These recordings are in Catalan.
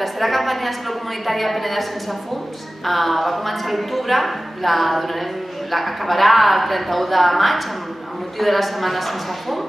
tercera campanya de comunitària Penedès sense fums eh, va començar a l'octubre, la donarem, la acabarà el 31 de maig amb, motiu de la Setmana sense fum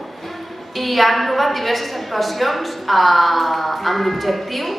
i han provat diverses actuacions eh, amb l'objectiu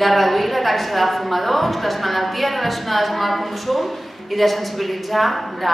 de reduir la taxa de fumadors, les malalties relacionades amb el consum i de sensibilitzar, de,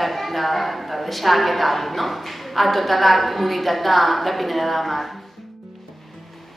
de, de deixar aquest hàbit no? a tota la comunitat de Pineda de Mar.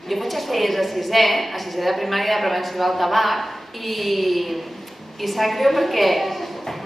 Jo faig estallers a sisè, a sisè de primària de prevenció del tabac i, i sap greu perquè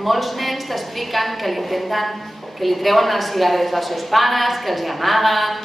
molts nens t'expliquen que l'intenten, que li treuen els cigarrets dels seus pares, que els hi amaguen,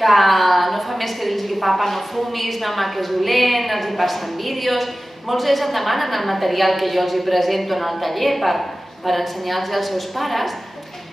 que no fa més que dir-los papa no fumis, mama que és dolent, els hi passen vídeos. Molts d'ells em demanen el material que jo els hi presento en el taller per, per ensenyar-los als seus pares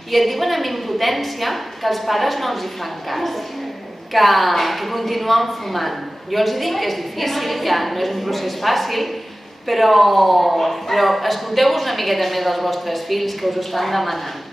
i et diuen amb impotència que els pares no els hi fan cas que, que continuen fumant. Jo els dic que és difícil, que no és un procés fàcil, però, però escolteu-vos una miqueta més dels vostres fills que us ho estan demanant.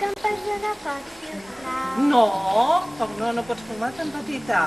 Que em pots agafar, sisplau? No, com no, no pots fumar tan petita.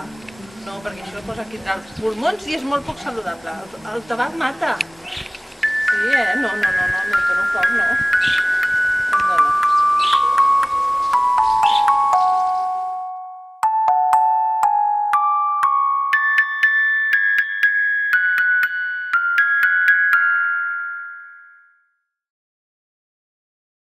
No, perquè això posa aquí als pulmons i és molt poc saludable. El, el tabac mata. Sí, eh? No, no, no, no, no, no, no, no.